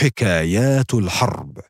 حكايات الحرب.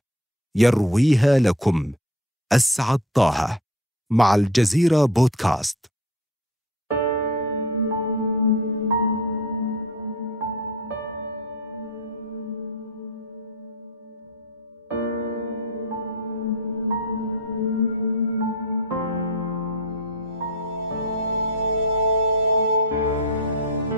يرويها لكم. أسعد طه. مع الجزيرة بودكاست.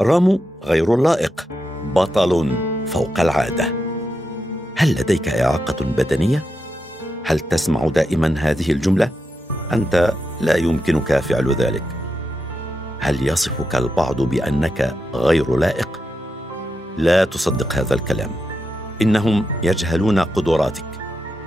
رامو غير اللائق. بطل فوق العادة. هل لديك إعاقة بدنية؟ هل تسمع دائما هذه الجملة؟ أنت لا يمكنك فعل ذلك. هل يصفك البعض بأنك غير لائق؟ لا تصدق هذا الكلام. إنهم يجهلون قدراتك.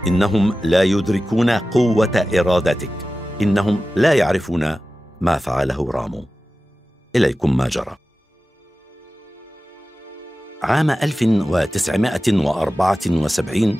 إنهم لا يدركون قوة ارادتك إنهم لا يعرفون ما فعله رامو. إليكم ما جرى. عام 1974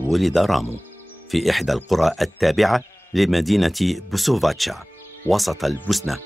ولد رامو في إحدى القرى التابعة لمدينة بوسوفاتشا وسط البوسنة.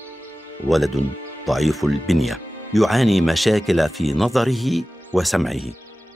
ولد ضعيف البنية يعاني مشاكل في نظره وسمعه.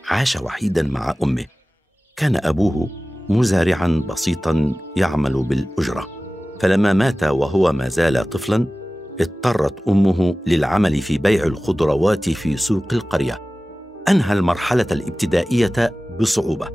عاش وحيدا مع أمه. كان أبوه مزارعا بسيطا يعمل بالأجرة. فلما مات وهو ما زال طفلا اضطرت أمه للعمل في بيع الخضروات في سوق القرية. أنهى المرحلة الابتدائية بصعوبة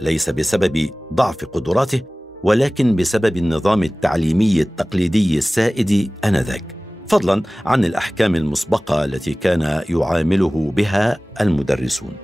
ليس بسبب ضعف قدراته ولكن بسبب النظام التعليمي التقليدي السائد آنذاك فضلا عن الأحكام المسبقة التي كان يعامله بها المدرسون.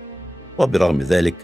وبرغم ذلك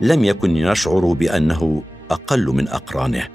لم يكن يشعر بأنه أقل من أقرانه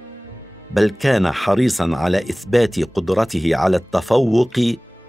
بل كان حريصا على إثبات قدرته على التفوق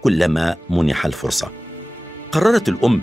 كلما منح الفرصة. قررت الأم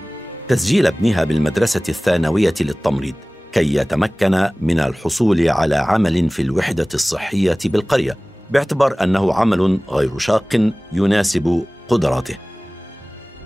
تسجيل ابنها بالمدرسة الثانوية للتمريض كي يتمكن من الحصول على عمل في الوحدة الصحية بالقرية باعتبار أنه عمل غير شاق يناسب قدراته.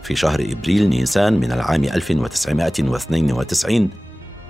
في شهر إبريل نيسان من العام 1992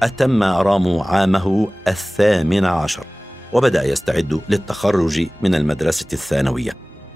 أتم رامو عامه الثامن عشر وبدأ يستعد للتخرج من المدرسة الثانوية.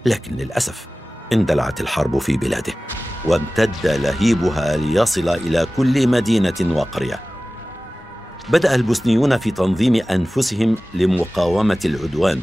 لكن للأسف اندلعت الحرب في بلاده وامتد لهيبها ليصل إلى كل مدينة وقرية. بدأ البوسنيون في تنظيم أنفسهم لمقاومة العدوان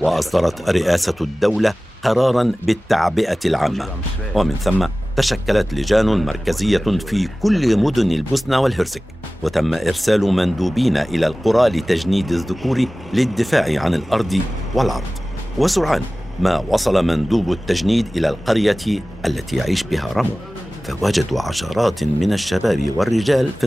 وأصدرت رئاسة الدولة قرارا بالتعبئة العامة. ومن ثم تشكلت لجان مركزية في كل مدن البوسنة والهرسك وتم إرسال مندوبين إلى القرى لتجنيد الذكور للدفاع عن الأرض والعرض. وسرعان ما وصل مندوب التجنيد إلى القرية التي يعيش بها رامو فوجدوا عشرات من الشباب والرجال في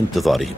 انتظارهم.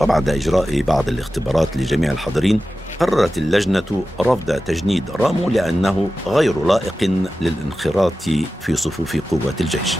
وبعد إجراء بعض الاختبارات لجميع الحاضرين قررت اللجنة رفض تجنيد رامو لأنه غير لائق للانخراط في صفوف قوات الجيش.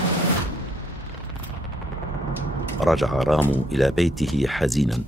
رجع رامو إلى بيته حزينا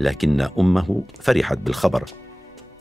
لكن أمه فرحت بالخبر.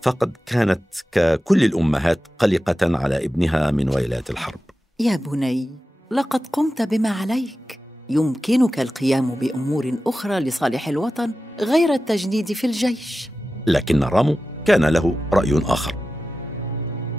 فقد كانت ككل الأمهات قلقة على ابنها من ويلات الحرب. يا بني لقد قمت بما عليك. يمكنك القيام بأمور أخرى لصالح الوطن غير التجنيد في الجيش. لكن رامو كان له رأي آخر.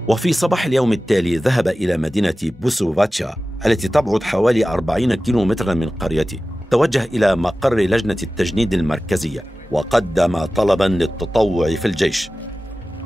وفي صباح اليوم التالي ذهب إلى مدينة بوسوفاتشا التي تبعد حوالي 40 كيلومترا من قريته. توجه إلى مقر لجنة التجنيد المركزية وقدم طلبا للتطوع في الجيش.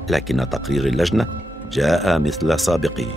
لكن تقرير اللجنة جاء مثل سابقه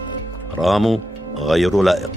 رامو غير لائق.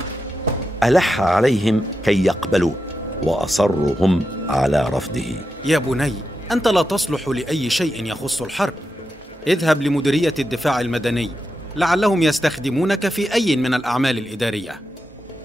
ألح عليهم كي يقبلوه وأصروا هم على رفضه. يا بني أنت لا تصلح لأي شيء يخص الحرب. اذهب لمديرية الدفاع المدني. لعلهم يستخدمونك في أي من الأعمال الإدارية.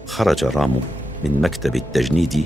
خرج رامو من مكتب التجنيد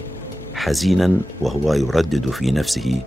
حزينا وهو يردد في نفسه.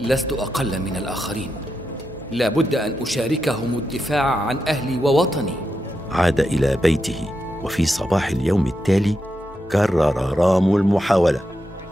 لست أقل من الآخرين. لابد أن أشاركهم الدفاع عن أهلي ووطني. عاد إلى بيته وفي صباح اليوم التالي كرر رامو المحاولة.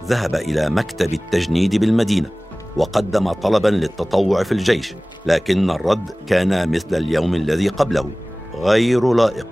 ذهب إلى مكتب التجنيد بالمدينة وقدم طلبا للتطوع في الجيش لكن الرد كان مثل اليوم الذي قبله غير لائق.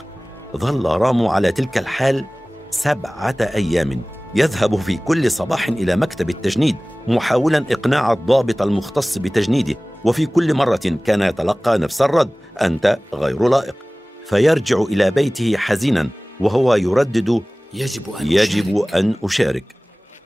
ظل رامو على تلك الحال سبعة أيام يذهب في كل صباح إلى مكتب التجنيد محاولا إقناع الضابط المختص بتجنيده وفي كل مرة كان يتلقى نفس الرد أنت غير لائق. فيرجع إلى بيته حزينا وهو يردد يجب أن يجب أشارك. أن أشارك.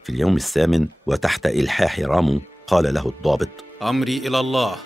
في اليوم الثامن وتحت إلحاح رامو قال له الضابط أمري إلى الله.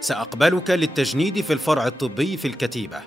سأقبلك للتجنيد في الفرع الطبي في الكتيبة.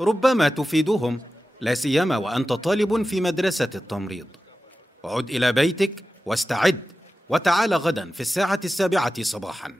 ربما تفيدهم لا سيما وأنت طالب في مدرسة التمريض. عد إلى بيتك واستعد. وتعال غدا في الساعة السابعة صباحا.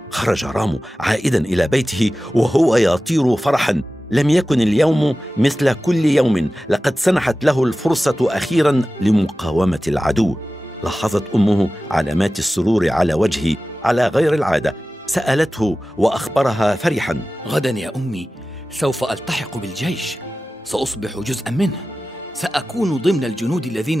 خرج رامو عائدا إلى بيته وهو يطير فرحا. لم يكن اليوم مثل كل يوم. لقد سنحت له الفرصة أخيرا لمقاومة العدو. لاحظت أمه علامات السرور على وجهه على غير العادة. سألته وأخبرها فرحا. غدا يا أمي سوف ألتحق بالجيش. سأصبح جزءا منه. سأكون ضمن الجنود الذين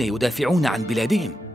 يدافعون عن بلادهم.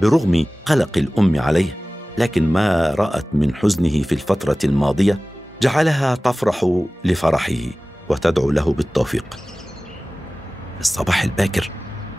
برغم قلق الأم عليه لكن ما رأت من حزنه في الفترة الماضية جعلها تفرح لفرحه وتدعو له بالتوفيق. في الصباح الباكر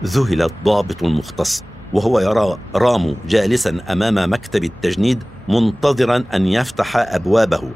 ذهل الضابط المختص وهو يرى رامو جالسا أمام مكتب التجنيد منتظرا أن يفتح أبوابه.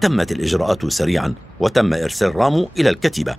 تمت الإجراءات سريعا وتم إرسال رامو إلى الكتيبة.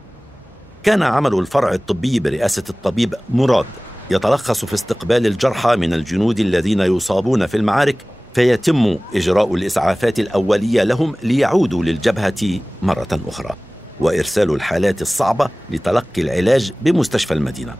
كان عمل الفرع الطبي برئاسة الطبيب مراد يتلخص في استقبال الجرحى من الجنود الذين يصابون في المعارك فيتم إجراء الإسعافات الأولية لهم ليعودوا للجبهة مرة أخرى وإرسال الحالات الصعبة لتلقي العلاج بمستشفى المدينة.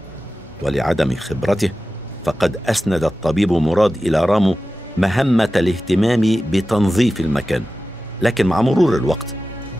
ولعدم خبرته فقد أسند الطبيب مراد إلى رامو مهمة الاهتمام بتنظيف المكان. لكن مع مرور الوقت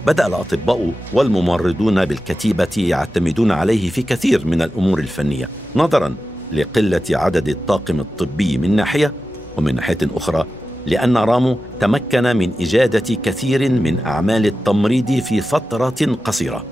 بدأ الأطباء والممرضون بالكتيبة يعتمدون عليه في كثير من الأمور الفنية نظرا لقلة عدد الطاقم الطبي من ناحية ومن ناحية أخرى لأن رامو تمكن من إجادة كثير من أعمال التمريض في فترة قصيرة.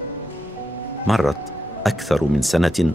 مرت أكثر من سنة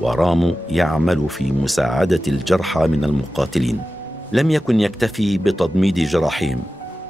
ورامو يعمل في مساعدة الجرحى من المقاتلين. لم يكن يكتفي بتضميد جراحهم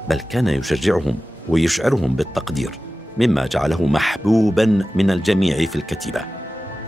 بل كان يشجعهم ويشعرهم بالتقدير مما جعله محبوبا من الجميع في الكتيبة.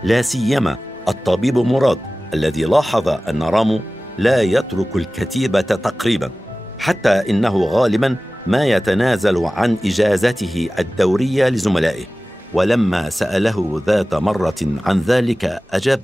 لا سيما الطبيب مراد الذي لاحظ أن رامو لا يترك الكتيبة تقريبا حتى إنه غالبا ما يتنازل عن إجازته الدورية لزملائه. ولما سأله ذات مرة عن ذلك أجاب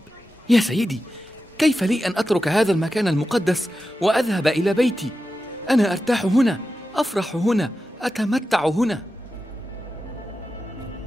يا سيدي كيف لي أن أترك هذا المكان المقدس وأذهب إلى بيتي؟ أنا أرتاح هنا أفرح هنا أتمتع هنا.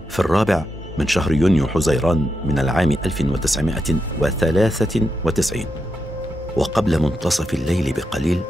في الرابع من شهر يونيو حزيران من العام 1993 وقبل منتصف الليل بقليل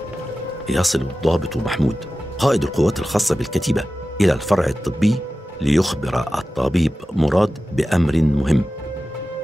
يصل الضابط محمود قائد القوات الخاصة بالكتيبة إلى الفرع الطبي ليخبر الطبيب مراد بأمر مهم.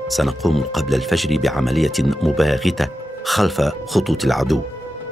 سنقوم قبل الفجر بعملية مباغتة خلف خطوط العدو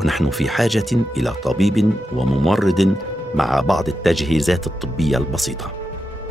ونحن في حاجة إلى طبيب وممرض مع بعض التجهيزات الطبية البسيطة.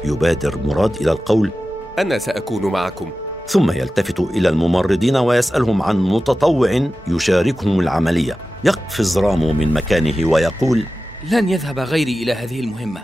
يبادر مراد إلى القول أنا سأكون معكم. ثم يلتفت إلى الممرضين ويسألهم عن متطوع يشاركهم العملية. يقفز رامو من مكانه ويقول لن يذهب غيري إلى هذه المهمة.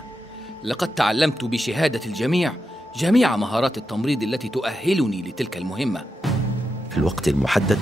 لقد تعلمت بشهادة الجميع جميع مهارات التمريض التي تؤهلني لتلك المهمة. في الوقت المحدد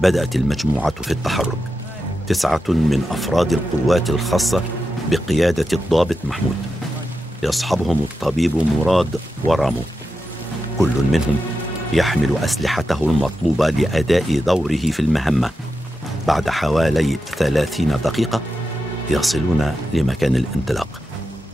بدأت المجموعة في التحرك. تسعة من أفراد القوات الخاصة بقيادة الضابط محمود. يصحبهم الطبيب مراد ورامو. كل منهم يحمل أسلحته المطلوبة لأداء دوره في المهمة. بعد حوالي ثلاثين دقيقة يصلون لمكان الانطلاق.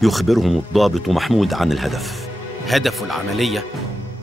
يخبرهم الضابط محمود عن الهدف. هدف العملية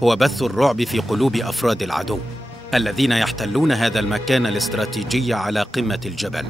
هو بث الرعب في قلوب أفراد العدو الذين يحتلون هذا المكان الاستراتيجي على قمة الجبل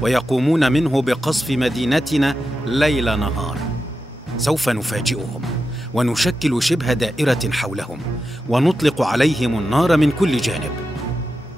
ويقومون منه بقصف مدينتنا ليل نهار. سوف نفاجئهم ونشكل شبه دائرة حولهم ونطلق عليهم النار من كل جانب.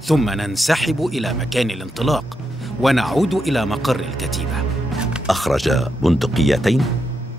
ثم ننسحب إلى مكان الانطلاق ونعود إلى مقر الكتيبة. أخرج بندقيتين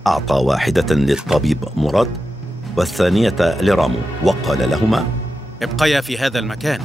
أعطى واحدة للطبيب مراد والثانية لرامو وقال لهما ابقيا في هذا المكان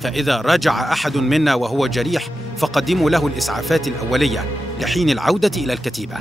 فإذا رجع أحد منا وهو جريح فقدموا له الإسعافات الأولية لحين العودة إلى الكتيبة.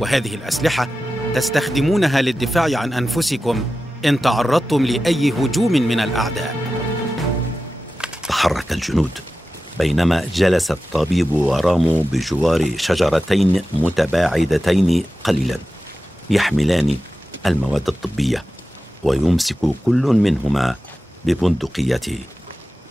وهذه الأسلحة تستخدمونها للدفاع عن أنفسكم إن تعرضتم لأي هجوم من الأعداء. تحرك الجنود بينما جلس الطبيب ورامو بجوار شجرتين متباعدتين قليلا يحملان المواد الطبية ويمسك كل منهما ببندقيته.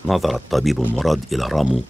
نظر الطبيب مراد إلى رامو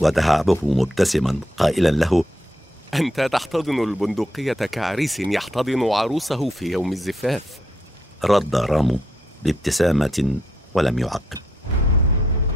ودهعبه مبتسما قائلا له أنت تحتضن البندقية كعريس يحتضن عروسه في يوم الزفاف. رد رامو بابتسامة ولم يعقب.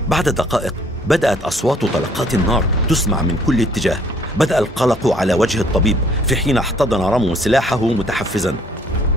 بعد دقائق بدأت أصوات طلقات النار تسمع من كل اتجاه. بدأ القلق على وجه الطبيب في حين احتضن رامو سلاحه متحفزا.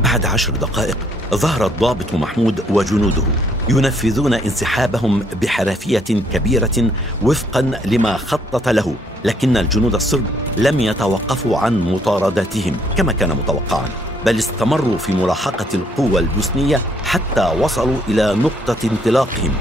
بعد عشر دقائق ظهر الضابط محمود وجنوده ينفذون انسحابهم بحرفية كبيرة وفقا لما خطط له لكن الجنود الصرب لم يتوقفوا عن مطاردتهم كما كان متوقعا بل استمروا في ملاحقة القوة البوسنية حتى وصلوا إلى نقطة انطلاقهم.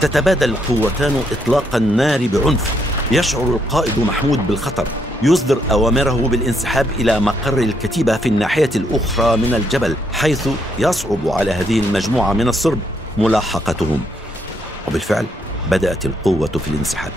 تتبادل القوتان اطلاق النار بعنف يشعر القائد محمود بالخطر. يصدر أوامره بالانسحاب إلى مقر الكتيبة في الناحية الأخرى من الجبل حيث يصعب على هذه المجموعة من الصرب ملاحقتهم. وبالفعل بدأت القوة في الانسحاب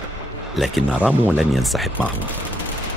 لكن رامو لم ينسحب معهم.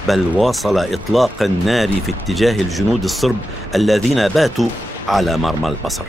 بل واصل إطلاق النار في اتجاه الجنود الصرب الذين باتوا على مرمى البصر.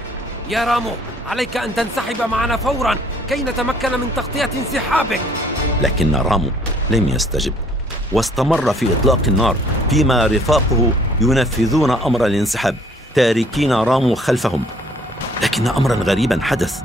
يا رامو عليك أن تنسحب معنا فورا كي نتمكن من تغطية انسحابك. لكن رامو لم يستجب. واستمر في إطلاق النار فيما رفاقه ينفذون أمر الانسحاب. تاركين رامو خلفهم. لكن أمرا غريبا حدث.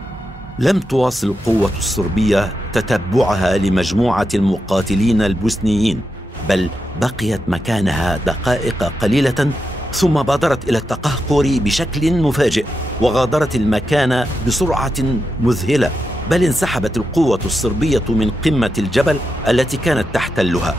لم تواصل القوة الصربية تتبعها لمجموعة المقاتلين البوسنيين بل بقيت مكانها دقائق قليلة ثم بادرت إلى التقهقر بشكل مفاجئ وغادرت المكان بسرعة مذهلة. بل انسحبت القوة الصربية من قمة الجبل التي كانت تحتلها.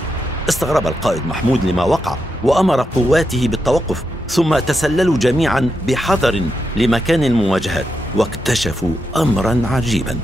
استغرب القائد محمود لما وقع وأمر قواته بالتوقف ثم تسللوا جميعا بحذر لمكان المواجهات واكتشفوا امرا عجيبا.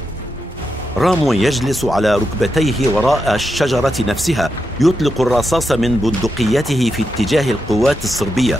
رامو يجلس على ركبتيه وراء الشجرة نفسها يطلق الرصاص من بندقيته في اتجاه القوات الصربية.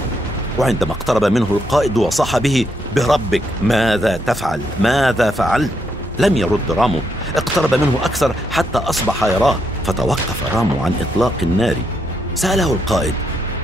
وعندما اقترب منه القائد وصاح به بربك ماذا تفعل؟ ماذا فعلت؟ لم يرد رامو. اقترب منه أكثر حتى أصبح يراه فتوقف رامو عن إطلاق النار. سأله القائد.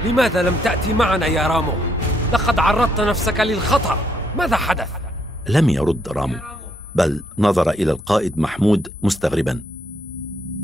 لماذا لم تأتي معنا يا رامو؟ لقد عرضت نفسك للخطر. ماذا حدث؟ لم يرد رامو بل نظر إلى القائد محمود مستغربا.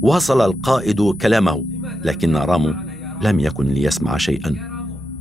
واصل القائد كلامه لكن رامو لم يكن ليسمع شيئا.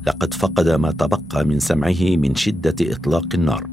لقد فقد ما تبقى من سمعه من شدة إطلاق النار.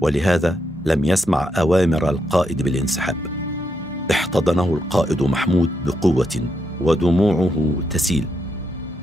ولهذا لم يسمع أوامر القائد بالانسحاب. احتضنه القائد محمود بقوة ودموعه تسيل.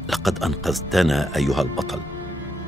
لقد أنقذتنا أيها البطل.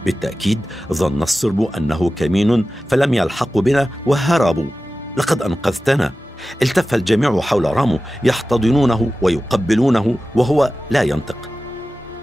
بالتأكيد ظن الصرب أنه كمين فلم يلحقوا بنا وهربوا. لقد أنقذتنا. التف الجميع حول رامو يحتضنونه ويقبلونه وهو لا ينطق.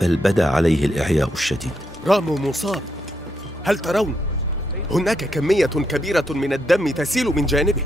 بل بدا عليه الاعياء الشديد. رامو مصاب. هل ترون؟ هناك كمية كبيرة من الدم تسيل من جانبه.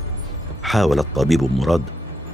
حاول الطبيب مراد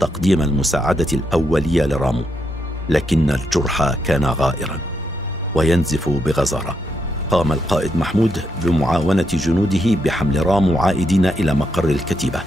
تقديم المساعدة الأولية لرامو لكن الجرح كان غائرا وينزف بغزارة. قام القائد محمود بمعاونة جنوده بحمل رامو عائدين إلى مقر الكتيبة.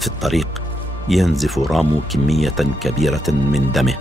في الطريق ينزف رامو كمية كبيرة من دمه.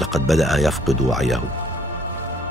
لقد بدأ يفقد وعيه.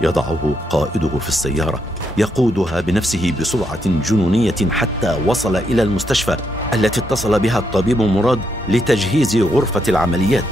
يضعه قائده في السيارة يقودها بنفسه بسرعة جنونية حتى وصل إلى المستشفى التي اتصل بها الطبيب مراد لتجهيز غرفة العمليات.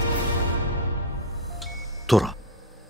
ترى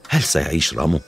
هل سيعيش رامو؟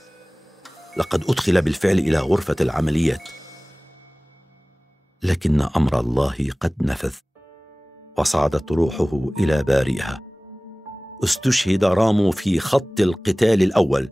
لقد أدخل بالفعل إلى غرفة العمليات. لكن أمر الله قد نفذ وصعدت روحه إلى بارئها. استشهد رامو في خط القتال الأول.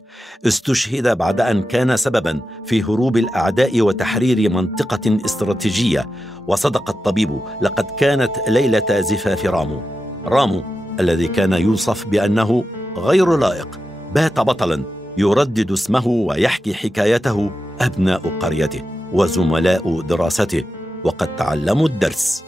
استشهد بعد أن كان سببا في هروب الأعداء وتحرير منطقة استراتيجية. وصدق الطبيب لقد كانت ليلة زفاف رامو. رامو الذي كان يوصف بأنه غير لائق بات بطلا يردد اسمه ويحكي حكايته أبناء قريته وزملاء دراسته. وقد تعلموا الدرس.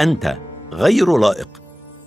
أنت غير لائق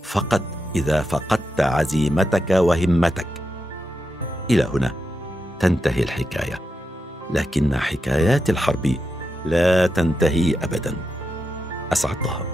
فقط إذا فقدت عزيمتك وهمتك. إلى هنا تنتهي الحكاية. لكن حكايات الحرب لا تنتهي ابدا. اسعد طه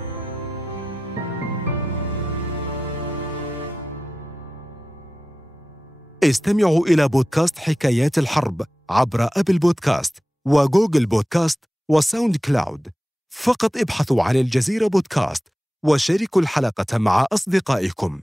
استمعوا إلى بودكاست حكايات الحرب عبر أبل بودكاست وجوجل بودكاست وساوند كلاود. فقط ابحثوا عن الجزيرة بودكاست وشاركوا الحلقة مع أصدقائكم.